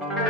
Bye.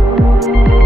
Música